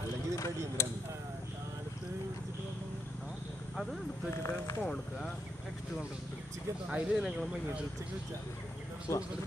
അല്ലെങ്കിൽ ഇതിന്റെ അടി എന്തിനാണ് അത് എടുത്ത് വെച്ചിട്ട് ഫോൺ എടുക്കുക. നെക്സ്റ്റ് കൊണ്ടുവരും അതിൽ ഞങ്ങൾ മഞ്ഞിട്ട് എടുത്ത്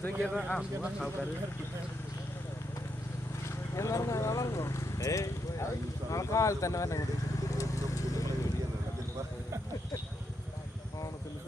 വെക്കാത്ത ആ ആൾക്കാർ നാളെ കാലത്ത് തന്നെ വരണം. ഓണത്തിന്